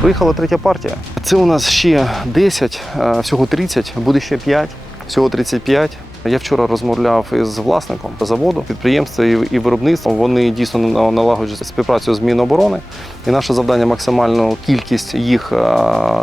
Приїхала третя партія. Це у нас ще 10, е, всього 30, буде ще 5, всього 35. Я вчора розмовляв із власником заводу, підприємства і, виробництва. Вони дійсно на- налагоджують співпрацю з Міноборони. І наше завдання максимальну кількість їх е,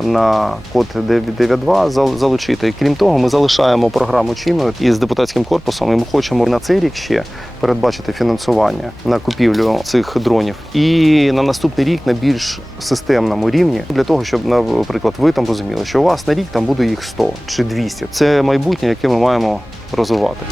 на код 992 зал- залучити. Крім того, ми залишаємо програму чинною із депутатським корпусом. І ми хочемо на цей рік ще передбачити фінансування на купівлю цих дронів. І на наступний рік на більш системному рівні для того, щоб, наприклад, ви там розуміли, що у вас на рік там буде їх 100 чи 200. Це майбутнє, яке ми маємо розвивати.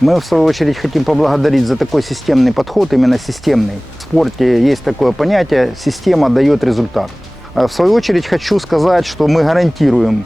Мы, в свою очередь, хотим поблагодарить за такой системный подход, именно системный. В спорте есть такое понятие «система дает результат». А В свою очередь хочу сказать, что мы гарантируем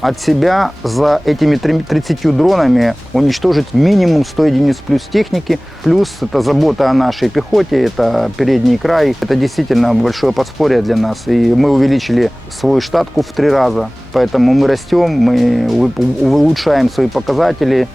от себя за этими трем- 30 дронами уничтожить минимум 100 единиц плюс техники, плюс это забота о нашей пехоте, это передний край. Это действительно большое подспорье для нас. И мы увеличили свою штатку в три раза, поэтому мы растем, мы у- у- улучшаем свои показатели.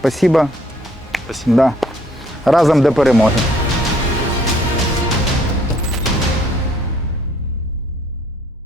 Спасибо. Спасибо. Да. Разом до перемоги.